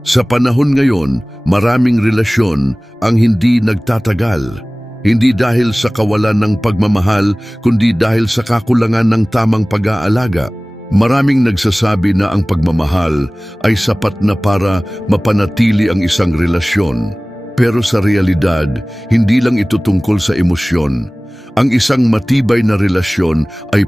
Sa panahon ngayon, maraming relasyon ang hindi nagtatagal. Hindi dahil sa kawalan ng pagmamahal, kundi dahil sa kakulangan ng tamang pag-aalaga. Maraming nagsasabi na ang pagmamahal ay sapat na para mapanatili ang isang relasyon. Pero sa realidad, hindi lang ito tungkol sa emosyon. Ang isang matibay na relasyon ay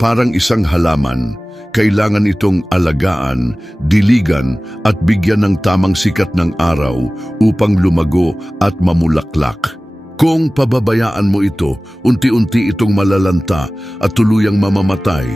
parang isang halaman. Kailangan itong alagaan, diligan at bigyan ng tamang sikat ng araw upang lumago at mamulaklak. Kung pababayaan mo ito, unti-unti itong malalanta at tuluyang mamamatay.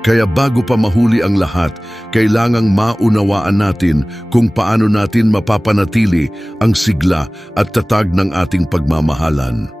Kaya bago pa mahuli ang lahat, kailangang maunawaan natin kung paano natin mapapanatili ang sigla at tatag ng ating pagmamahalan.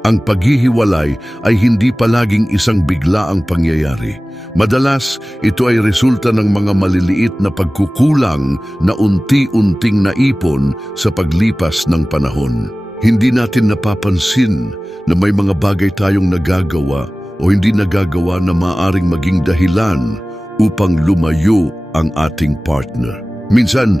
Ang paghihiwalay ay hindi palaging isang biglaang pangyayari. Madalas, ito ay resulta ng mga maliliit na pagkukulang na unti-unting naipon sa paglipas ng panahon. Hindi natin napapansin na may mga bagay tayong nagagawa o hindi nagagawa na maaring maging dahilan upang lumayo ang ating partner. Minsan,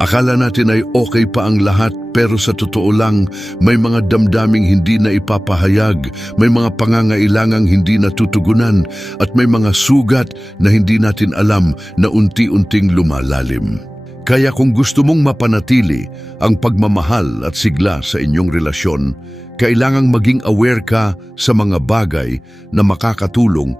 akala natin ay okay pa ang lahat pero sa totoo lang, may mga damdaming hindi na ipapahayag, may mga pangangailangang hindi natutugunan at may mga sugat na hindi natin alam na unti-unting lumalalim. Kaya kung gusto mong mapanatili ang pagmamahal at sigla sa inyong relasyon, kailangang maging aware ka sa mga bagay na makakatulong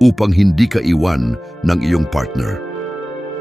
upang hindi ka iwan ng iyong partner.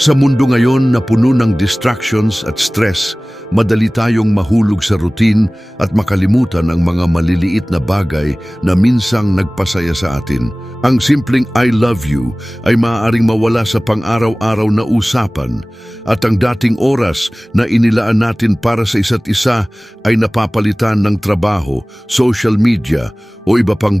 Sa mundo ngayon na puno ng distractions at stress, madali tayong mahulog sa routine at makalimutan ang mga maliliit na bagay na minsang nagpasaya sa atin. Ang simpleng I love you ay maaaring mawala sa pang-araw-araw na usapan at ang dating oras na inilaan natin para sa isa't isa ay napapalitan ng trabaho, social media o iba pang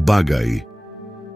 bagay.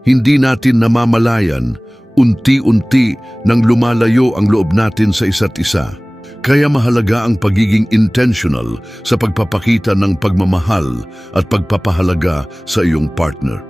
Hindi natin namamalayan unti-unti nang lumalayo ang loob natin sa isa't isa. Kaya mahalaga ang pagiging intentional sa pagpapakita ng pagmamahal at pagpapahalaga sa iyong partner.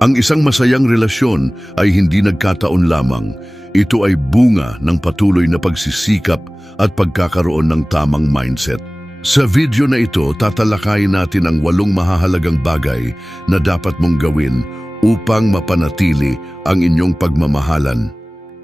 Ang isang masayang relasyon ay hindi nagkataon lamang. Ito ay bunga ng patuloy na pagsisikap at pagkakaroon ng tamang mindset. Sa video na ito, tatalakayin natin ang walong mahahalagang bagay na dapat mong gawin upang mapanatili ang inyong pagmamahalan.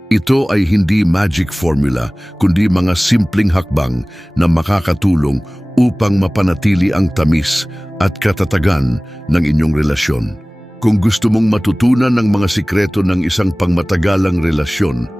Ito ay hindi magic formula, kundi mga simpleng hakbang na makakatulong upang mapanatili ang tamis at katatagan ng inyong relasyon. Kung gusto mong matutunan ng mga sikreto ng isang pangmatagalang relasyon,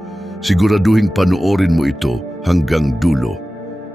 siguraduhing panoorin mo ito hanggang dulo.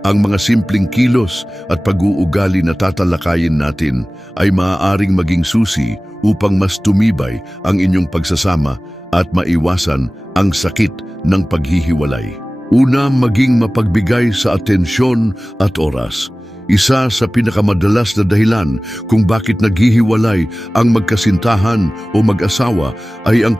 Ang mga simpleng kilos at pag-uugali na tatalakayin natin ay maaaring maging susi upang mas tumibay ang inyong pagsasama at maiwasan ang sakit ng paghihiwalay. Una, maging mapagbigay sa atensyon at oras. Isa sa pinakamadalas na dahilan kung bakit naghihiwalay ang magkasintahan o mag-asawa ay ang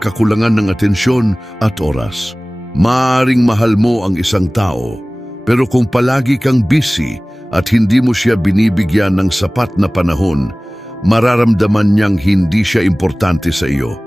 kakulangan ng atensyon at oras. Maaring mahal mo ang isang tao, pero kung palagi kang busy at hindi mo siya binibigyan ng sapat na panahon, mararamdaman niyang hindi siya importante sa iyo.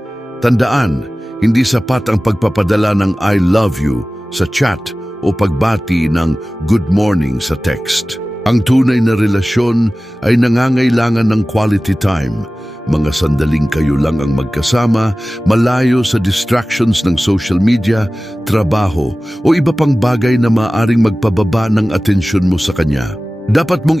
Tandaan, hindi sapat ang pagpapadala ng I love you sa chat o pagbati ng good morning sa text. Ang tunay na relasyon ay nangangailangan ng quality time. Mga sandaling kayo lang ang magkasama, malayo sa distractions ng social media, trabaho o iba pang bagay na maaring magpababa ng atensyon mo sa kanya. Dapat mong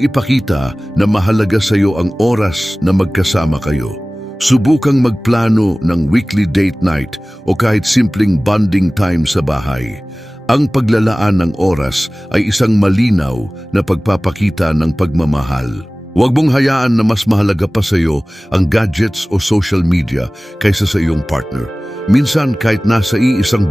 ipakita na mahalaga sa iyo ang oras na magkasama kayo. Subukang magplano ng weekly date night o kahit simpleng bonding time sa bahay. Ang paglalaan ng oras ay isang malinaw na pagpapakita ng pagmamahal. Huwag mong hayaan na mas mahalaga pa sa iyo ang gadgets o social media kaysa sa iyong partner. Minsan kahit nasa iisang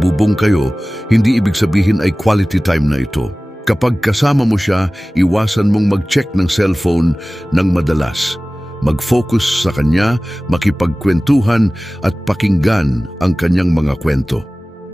bubong kayo, hindi ibig sabihin ay quality time na ito. Kapag kasama mo siya, iwasan mong mag-check ng cellphone ng madalas. Mag-focus sa kanya, makipagkwentuhan at pakinggan ang kanyang mga kwento.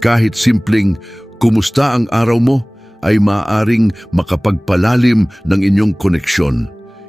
Kahit simpleng, kumusta ang araw mo, ay maaaring makapagpalalim ng inyong koneksyon.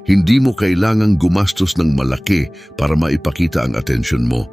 Hindi mo kailangang gumastos ng malaki para maipakita ang atensyon mo.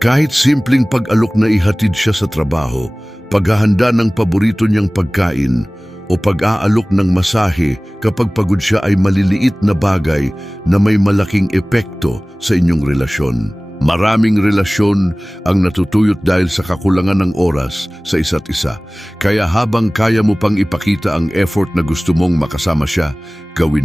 Kahit simpleng pag-alok na ihatid siya sa trabaho, paghahanda ng paborito niyang pagkain, o pag-aalok ng masahe kapag pagod siya ay maliliit na bagay na may malaking epekto sa inyong relasyon. Maraming relasyon ang natutuyot dahil sa kakulangan ng oras sa isa't isa. Kaya habang kaya mo pang ipakita ang effort na gusto mong makasama siya, gawin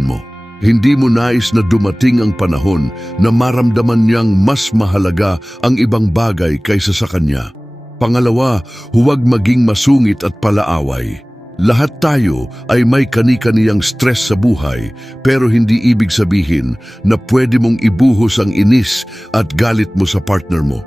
mo. Hindi mo nais na dumating ang panahon na maramdaman niyang mas mahalaga ang ibang bagay kaysa sa kanya. Pangalawa, huwag maging masungit at palaaway. Lahat tayo ay may kani-kaniyang stress sa buhay pero hindi ibig sabihin na pwede mong ibuhos ang inis at galit mo sa partner mo.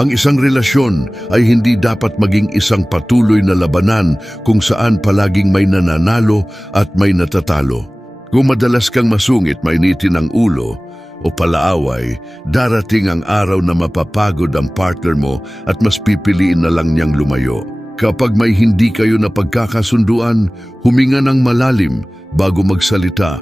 Ang isang relasyon ay hindi dapat maging isang patuloy na labanan kung saan palaging may nananalo at may natatalo. Kung madalas kang masungit, mainitin ang ulo o palaaway, darating ang araw na mapapagod ang partner mo at mas pipiliin na lang niyang lumayo. Kapag may hindi kayo na pagkakasunduan, huminga ng malalim bago magsalita.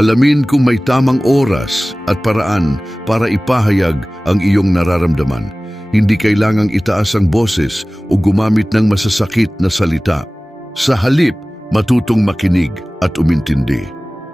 Alamin kung may tamang oras at paraan para ipahayag ang iyong nararamdaman. Hindi kailangang itaas ang boses o gumamit ng masasakit na salita. Sa halip, matutong makinig at umintindi.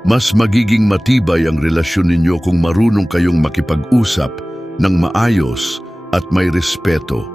Mas magiging matibay ang relasyon ninyo kung marunong kayong makipag-usap ng maayos at may respeto.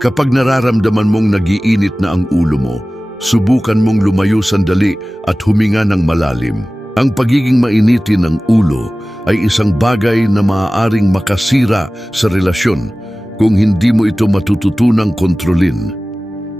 Kapag nararamdaman mong nagiinit na ang ulo mo, subukan mong lumayo sandali at huminga ng malalim. Ang pagiging mainitin ng ulo ay isang bagay na maaaring makasira sa relasyon kung hindi mo ito matututunang kontrolin.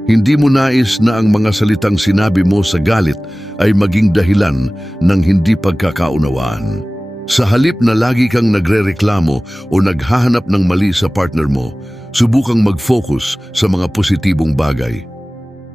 Hindi mo nais na ang mga salitang sinabi mo sa galit ay maging dahilan ng hindi pagkakaunawaan. Sa halip na lagi kang nagrereklamo o naghahanap ng mali sa partner mo, subukang mag-focus sa mga positibong bagay.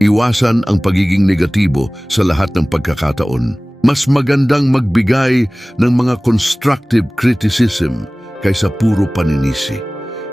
Iwasan ang pagiging negatibo sa lahat ng pagkakataon. Mas magandang magbigay ng mga constructive criticism kaysa puro paninisi.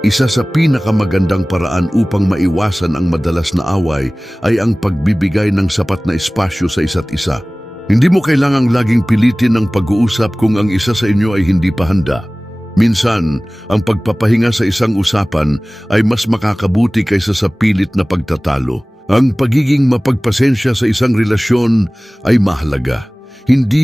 Isa sa pinakamagandang paraan upang maiwasan ang madalas na away ay ang pagbibigay ng sapat na espasyo sa isa't isa. Hindi mo kailangang laging pilitin ang pag-uusap kung ang isa sa inyo ay hindi pa handa. Minsan, ang pagpapahinga sa isang usapan ay mas makakabuti kaysa sa pilit na pagtatalo. Ang pagiging mapagpasensya sa isang relasyon ay mahalaga. Hindi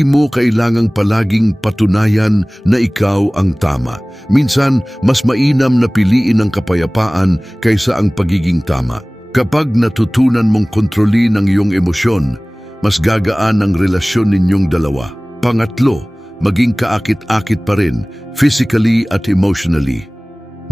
mo kailangang palaging patunayan na ikaw ang tama. Minsan, mas mainam na piliin ang kapayapaan kaysa ang pagiging tama. Kapag natutunan mong kontrolin ang iyong emosyon, mas gagaan ang relasyon ninyong dalawa. Pangatlo, maging kaakit-akit pa rin, physically at emotionally.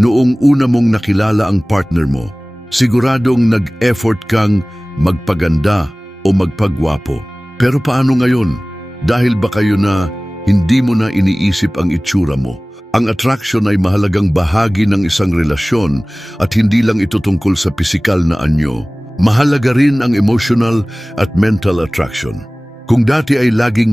Noong una mong nakilala ang partner mo, siguradong nag-effort kang magpaganda o magpagwapo. Pero paano ngayon? Dahil ba kayo na hindi mo na iniisip ang itsura mo? Ang attraction ay mahalagang bahagi ng isang relasyon at hindi lang ito tungkol sa pisikal na anyo. Mahalaga rin ang emotional at mental attraction. Kung dati ay laging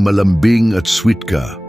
malambing at sweet ka,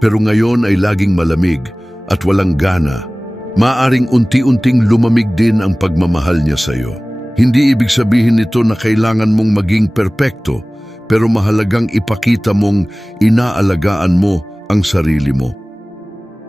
pero ngayon ay laging malamig at walang gana, maaring unti-unting lumamig din ang pagmamahal niya sa iyo. Hindi ibig sabihin nito na kailangan mong maging perpekto, pero mahalagang ipakita mong inaalagaan mo ang sarili mo.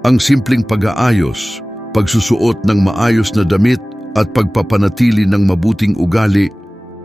Ang simpleng pag-aayos, pagsusuot ng maayos na damit at pagpapanatili ng mabuting ugali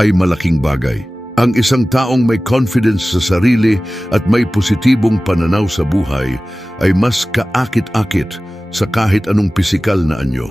ay malaking bagay. Ang isang taong may confidence sa sarili at may positibong pananaw sa buhay ay mas kaakit-akit sa kahit anong pisikal na anyo.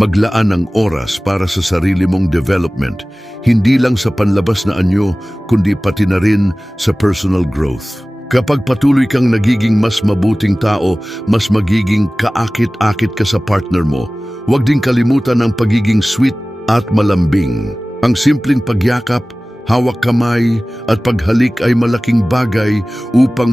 Maglaan ng oras para sa sarili mong development, hindi lang sa panlabas na anyo, kundi pati na rin sa personal growth. Kapag patuloy kang nagiging mas mabuting tao, mas magiging kaakit-akit ka sa partner mo. Huwag din kalimutan ang pagiging sweet at malambing. Ang simpleng pagyakap, hawak kamay at paghalik ay malaking bagay upang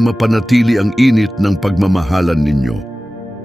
mapanatili ang init ng pagmamahalan ninyo.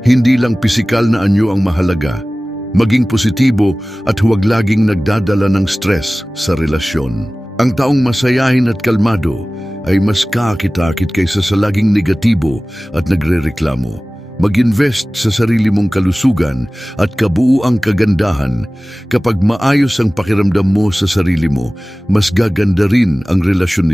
Hindi lang pisikal na anyo ang mahalaga, maging positibo at huwag laging nagdadala ng stress sa relasyon. Ang taong masayahin at kalmado ay mas kakit-akit kaysa sa laging negatibo at nagrereklamo. Mag-invest sa sarili mong kalusugan at kabuuang kagandahan. Kapag maayos ang pakiramdam mo sa sarili mo, mas gaganda rin ang relasyon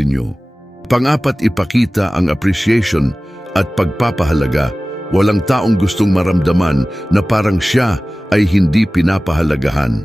ninyo. Pangapat, ipakita ang appreciation at pagpapahalaga Walang taong gustong maramdaman na parang siya ay hindi pinapahalagahan.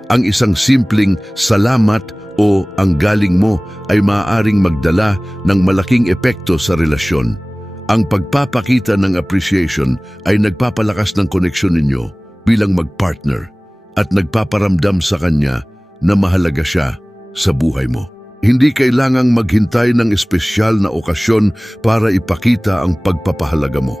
Ang isang simpleng salamat o ang galing mo ay maaaring magdala ng malaking epekto sa relasyon. Ang pagpapakita ng appreciation ay nagpapalakas ng koneksyon ninyo bilang magpartner at nagpaparamdam sa kanya na mahalaga siya sa buhay mo. Hindi kailangang maghintay ng espesyal na okasyon para ipakita ang pagpapahalaga mo.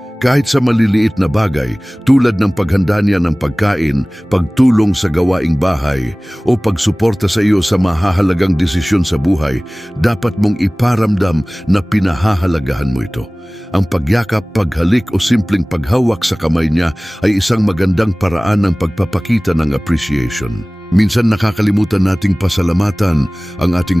Kahit sa maliliit na bagay tulad ng paghanda niya ng pagkain, pagtulong sa gawaing bahay o pagsuporta sa iyo sa mahahalagang desisyon sa buhay, dapat mong iparamdam na pinahahalagahan mo ito. Ang pagyakap, paghalik o simpleng paghawak sa kamay niya ay isang magandang paraan ng pagpapakita ng appreciation. Minsan nakakalimutan nating pasalamatan ang ating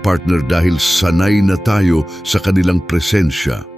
partner dahil sanay na tayo sa kanilang presensya.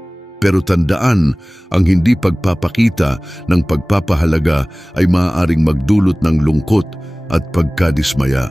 Pero tandaan, ang hindi pagpapakita ng pagpapahalaga ay maaaring magdulot ng lungkot at pagkadismaya.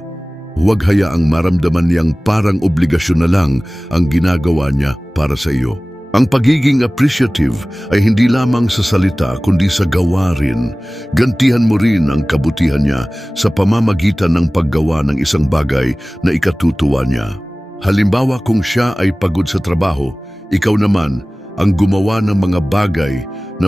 Huwag hayaang maramdaman niyang parang obligasyon na lang ang ginagawa niya para sa iyo. Ang pagiging appreciative ay hindi lamang sa salita kundi sa gawa rin. Gantihan mo rin ang kabutihan niya sa pamamagitan ng paggawa ng isang bagay na ikatutuwa niya. Halimbawa kung siya ay pagod sa trabaho, ikaw naman ang gumawa ng mga bagay na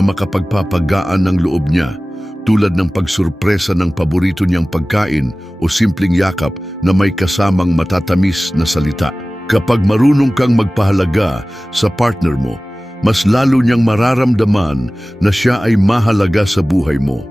makapagpapagaan ng loob niya tulad ng pagsurpresa ng paborito niyang pagkain o simpleng yakap na may kasamang matatamis na salita. Kapag marunong kang magpahalaga sa partner mo, mas lalo niyang mararamdaman na siya ay mahalaga sa buhay mo.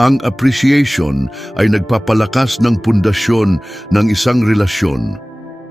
Ang appreciation ay nagpapalakas ng pundasyon ng isang relasyon,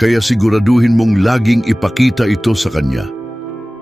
kaya siguraduhin mong laging ipakita ito sa kanya.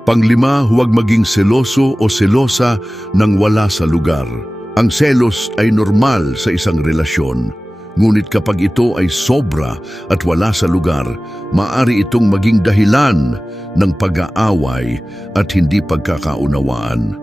Panglima, huwag maging seloso o selosa nang wala sa lugar. Ang selos ay normal sa isang relasyon. Ngunit kapag ito ay sobra at wala sa lugar, maari itong maging dahilan ng pag-aaway at hindi pagkakaunawaan.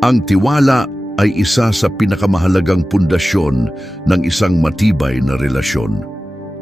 Ang tiwala ay isa sa pinakamahalagang pundasyon ng isang matibay na relasyon.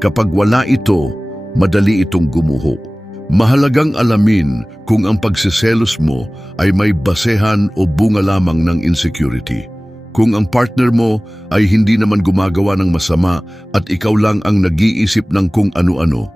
Kapag wala ito, madali itong gumuho. Mahalagang alamin kung ang pagsiselos mo ay may basehan o bunga lamang ng insecurity. Kung ang partner mo ay hindi naman gumagawa ng masama at ikaw lang ang nag-iisip ng kung ano-ano,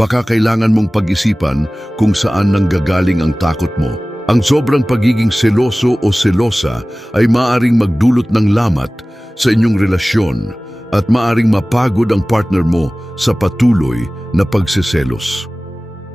baka kailangan mong pag-isipan kung saan nanggagaling ang takot mo. Ang sobrang pagiging seloso o selosa ay maaring magdulot ng lamat sa inyong relasyon at maaring mapagod ang partner mo sa patuloy na pagsiselos.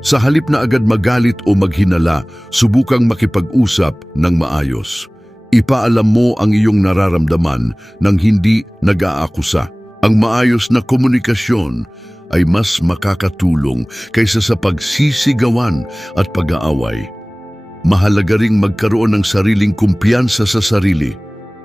Sa halip na agad magalit o maghinala, subukang makipag-usap ng maayos. Ipaalam mo ang iyong nararamdaman nang hindi nag-aakusa. Ang maayos na komunikasyon ay mas makakatulong kaysa sa pagsisigawan at pag-aaway. Mahalaga ring magkaroon ng sariling kumpiyansa sa sarili.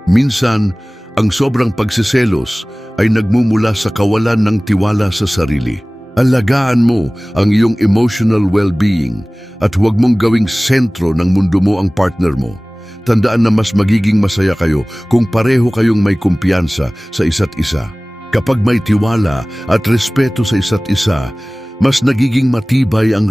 Minsan, ang sobrang pagsiselos ay nagmumula sa kawalan ng tiwala sa sarili. Alagaan mo ang iyong emotional well-being at huwag mong gawing sentro ng mundo mo ang partner mo. Tandaan na mas magiging masaya kayo kung pareho kayong may kumpiyansa sa isa't isa. Kapag may tiwala at respeto sa isa't isa, mas nagiging matibay ang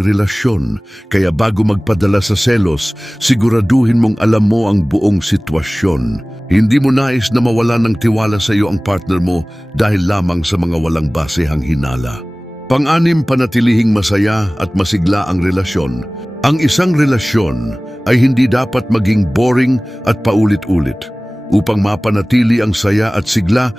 relasyon. Kaya bago magpadala sa selos, siguraduhin mong alam mo ang buong sitwasyon. Hindi mo nais na mawala ng tiwala sa iyo ang partner mo dahil lamang sa mga walang basehang hinala. Pang-anim, panatilihing masaya at masigla ang relasyon. Ang isang relasyon ay hindi dapat maging boring at paulit-ulit. Upang mapanatili ang saya at sigla,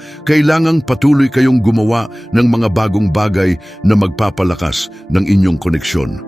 kailangang patuloy kayong gumawa ng mga bagong bagay na magpapalakas ng inyong koneksyon.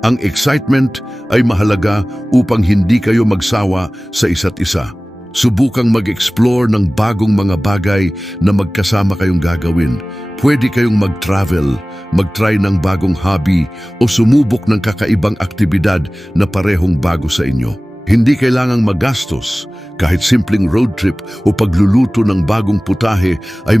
Ang excitement ay mahalaga upang hindi kayo magsawa sa isa't isa. Subukang mag-explore ng bagong mga bagay na magkasama kayong gagawin. Pwede kayong mag-travel, mag-try ng bagong hobby o sumubok ng kakaibang aktibidad na parehong bago sa inyo. Hindi kailangang magastos, kahit simpleng road trip o pagluluto ng bagong putahe ay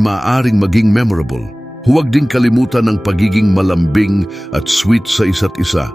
maaaring maging memorable. Huwag din kalimutan ang pagiging malambing at sweet sa isa't isa.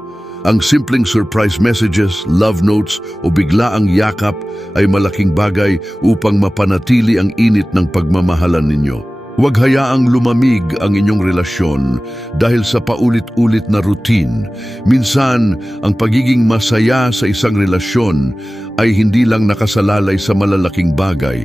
Ang simpleng surprise messages, love notes o biglaang yakap ay malaking bagay upang mapanatili ang init ng pagmamahalan ninyo. Huwag hayaang lumamig ang inyong relasyon dahil sa paulit-ulit na routine. Minsan, ang pagiging masaya sa isang relasyon ay hindi lang nakasalalay sa malalaking bagay,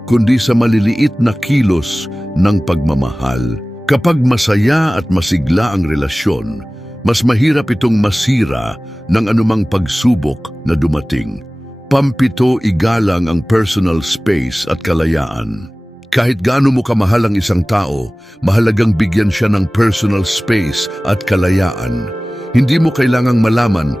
kundi sa maliliit na kilos ng pagmamahal. Kapag masaya at masigla ang relasyon, mas mahirap itong masira ng anumang pagsubok na dumating. Pampito, igalang ang personal space at kalayaan. Kahit gaano mo kamahal ang isang tao, mahalagang bigyan siya ng personal space at kalayaan. Hindi mo kailangang malaman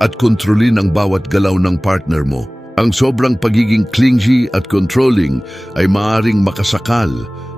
at kontrolin ang bawat galaw ng partner mo. Ang sobrang pagiging clingy at controlling ay maaring makasakal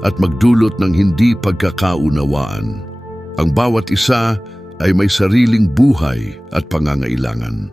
at magdulot ng hindi pagkakaunawaan. Ang bawat isa ay may sariling buhay at pangangailangan.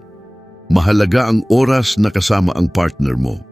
Mahalaga ang oras na kasama ang partner mo,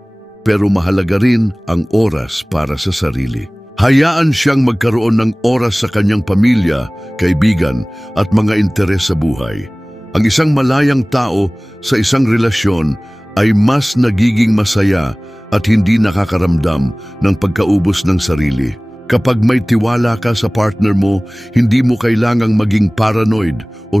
pero mahalaga rin ang oras para sa sarili. Hayaan siyang magkaroon ng oras sa kanyang pamilya, kaibigan at mga interes sa buhay. Ang isang malayang tao sa isang relasyon ay mas nagiging masaya at hindi nakakaramdam ng pagkaubos ng sarili. Kapag may tiwala ka sa partner mo, hindi mo kailangang maging paranoid o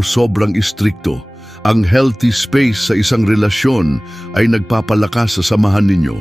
sobrang istrikto. Ang healthy space sa isang relasyon ay nagpapalakas sa samahan ninyo.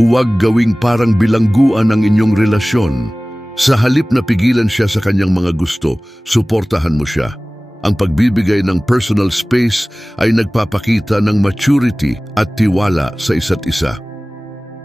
Huwag gawing parang bilangguan ang inyong relasyon. Sa halip na pigilan siya sa kanyang mga gusto, suportahan mo siya. Ang pagbibigay ng personal space ay nagpapakita ng maturity at tiwala sa isa't isa.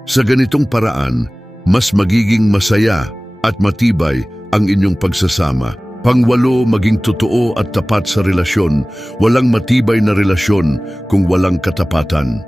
Sa ganitong paraan, mas magiging masaya at matibay ang inyong pagsasama. Pangwalo, maging totoo at tapat sa relasyon. Walang matibay na relasyon kung walang katapatan.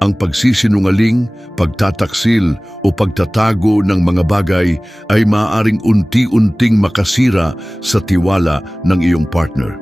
Ang pagsisinungaling, pagtataksil o pagtatago ng mga bagay ay maaaring unti-unting makasira sa tiwala ng iyong partner.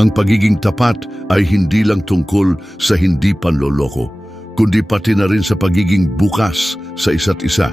Ang pagiging tapat ay hindi lang tungkol sa hindi panloloko, kundi pati na rin sa pagiging bukas sa isa't isa.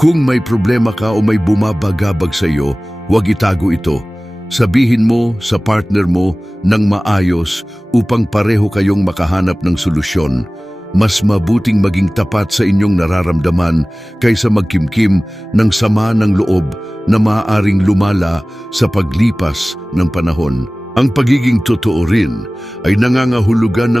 Kung may problema ka o may bumabagabag sa iyo, huwag itago ito. Sabihin mo sa partner mo ng maayos upang pareho kayong makahanap ng solusyon. Mas mabuting maging tapat sa inyong nararamdaman kaysa magkimkim ng sama ng loob na maaaring lumala sa paglipas ng panahon. Ang pagiging totoo rin ay nangangahulugan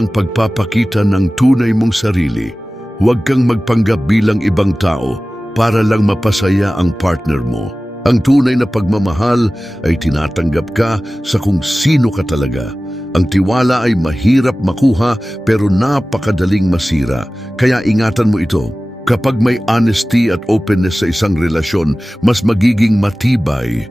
ng pagpapakita ng tunay mong sarili. Huwag kang magpanggap bilang ibang tao para lang mapasaya ang partner mo. Ang tunay na pagmamahal ay tinatanggap ka sa kung sino ka talaga. Ang tiwala ay mahirap makuha pero napakadaling masira, kaya ingatan mo ito. Kapag may honesty at openness sa isang relasyon, mas magiging matibay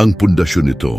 ang pundasyon nito.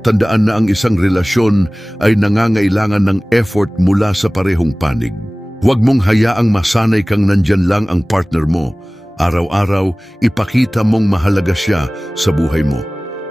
Tandaan na ang isang relasyon ay nangangailangan ng effort mula sa parehong panig. Huwag mong hayaang masanay kang nandyan lang ang partner mo. Araw-araw, ipakita mong mahalaga siya sa buhay mo.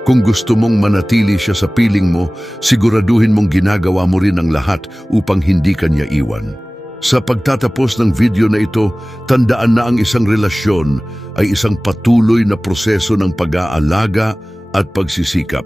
Kung gusto mong manatili siya sa piling mo, siguraduhin mong ginagawa mo rin ang lahat upang hindi kanya iwan. Sa pagtatapos ng video na ito, tandaan na ang isang relasyon ay isang patuloy na proseso ng pag-aalaga at pagsisikap.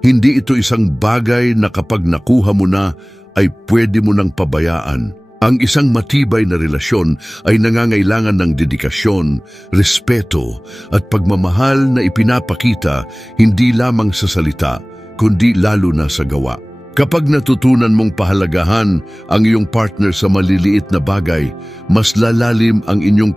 Hindi ito isang bagay na kapag nakuha mo na ay pwede mo nang pabayaan. Ang isang matibay na relasyon ay nangangailangan ng dedikasyon, respeto at pagmamahal na ipinapakita hindi lamang sa salita, kundi lalo na sa gawa. Kapag natutunan mong pahalagahan ang iyong partner sa maliliit na bagay, mas lalalim ang inyong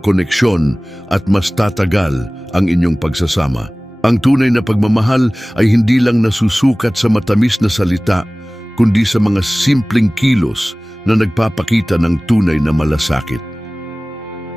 koneksyon at mas tatagal ang inyong pagsasama. Ang tunay na pagmamahal ay hindi lang nasusukat sa matamis na salita, kundi sa mga simpleng kilos na nagpapakita ng tunay na malasakit.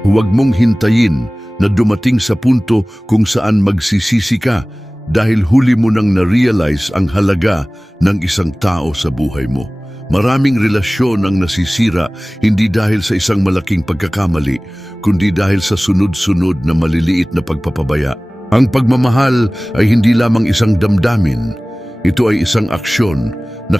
Huwag mong hintayin na dumating sa punto kung saan magsisisi ka dahil huli mo nang na-realize ang halaga ng isang tao sa buhay mo. Maraming relasyon ang nasisira hindi dahil sa isang malaking pagkakamali, kundi dahil sa sunod-sunod na maliliit na pagpapabaya. Ang pagmamahal ay hindi lamang isang damdamin. Ito ay isang aksyon na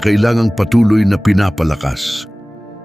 kailangang patuloy na pinapalakas.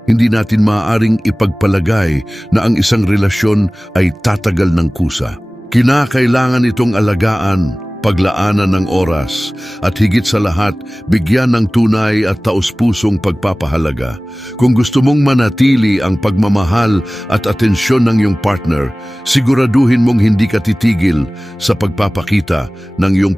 Hindi natin maaaring ipagpalagay na ang isang relasyon ay tatagal ng kusa. Kinakailangan itong alagaan, paglaanan ng oras, at higit sa lahat, bigyan ng tunay at taus-pusong pagpapahalaga. Kung gusto mong manatili ang pagmamahal at atensyon ng iyong partner, siguraduhin mong hindi ka titigil sa pagpapakita ng iyong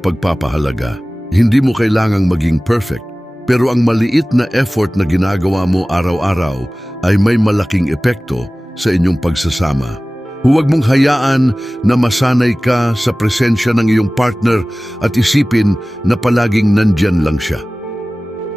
pagpapahalaga. Hindi mo kailangang maging perfect, pero ang maliit na effort na ginagawa mo araw-araw ay may malaking epekto sa inyong pagsasama. Huwag mong hayaan na masanay ka sa presensya ng iyong partner at isipin na palaging nandyan lang siya.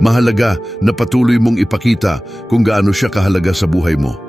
Mahalaga na patuloy mong ipakita kung gaano siya kahalaga sa buhay mo.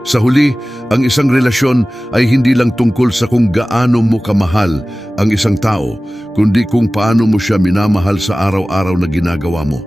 Sa huli, ang isang relasyon ay hindi lang tungkol sa kung gaano mo kamahal ang isang tao, kundi kung paano mo siya minamahal sa araw-araw na ginagawa mo.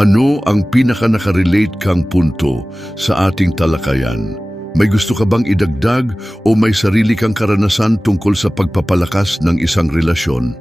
Ano ang pinaka nakarelate kang punto sa ating talakayan? May gusto ka bang idagdag o may sarili kang karanasan tungkol sa pagpapalakas ng isang relasyon?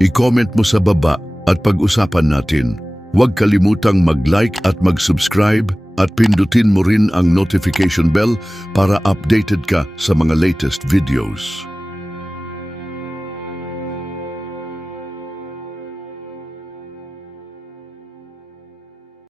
I-comment mo sa baba at pag-usapan natin. Huwag kalimutang mag-like at mag-subscribe at pindutin mo rin ang notification bell para updated ka sa mga latest videos.